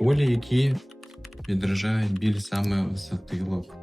болі, які відражають біль саме в затилок,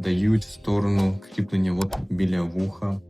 дають в сторону кріплення от біля вуха.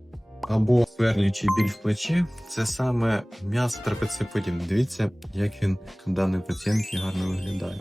Або сверлючий біль в плечі, це саме м'яз трапецеподібний. Дивіться, як він у даної пацієнтки гарно виглядає.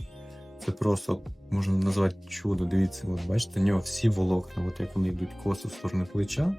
Це просто можна назвати чудо. Дивіться, от бачите, у нього всі волокна, от як вони йдуть косо в сторону плеча.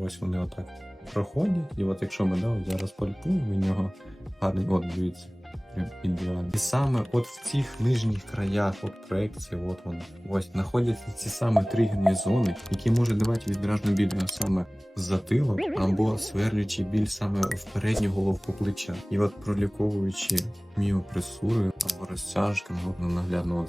Ось вони отак проходять. І от якщо ми да, от зараз пальпуємо, у нього гарний, от дивіться, прям. І саме от в цих нижніх краях, от проекції, от вони, ось знаходяться ці саме тригерні зони, які можуть давати відражну біль саме затилок або сверлючий біль саме в передню головку плеча. І от проліковуючи міопресурою або розтяжками, ну, наглядно от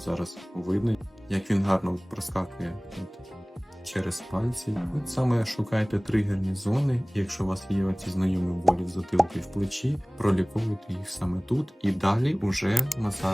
зараз видно, як він гарно проскакує от, через пальці. От саме шукайте тригерні зони. Якщо у вас є оці знайомі болі в затилку і в плечі, проліковуйте їх саме тут і далі уже масаж.